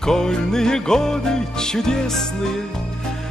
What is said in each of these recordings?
Школьные годы чудесные,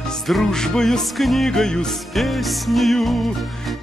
С дружбою, с книгою, с песнею,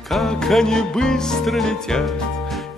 Как они быстро летят,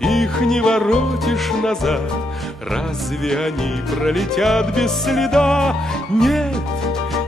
Их не воротишь назад. Разве они пролетят без следа? Нет,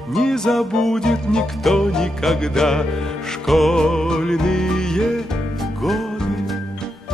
не забудет никто никогда Школьные годы.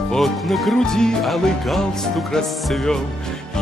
Вот на груди алый галстук расцвел,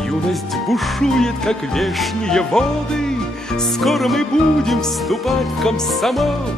Юность бушует, как вешние воды. Скоро мы будем вступать в комсомол.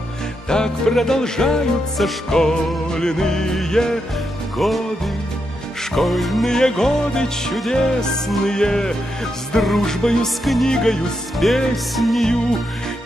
Так продолжаются школьные годы. Школьные годы чудесные, С дружбою, с книгою, с песнею,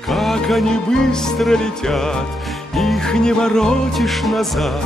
Как они быстро летят, Их не воротишь назад.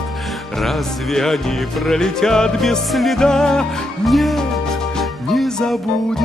Разве они пролетят без следа? Не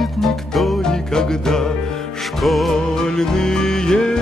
забудет никто никогда Школьные.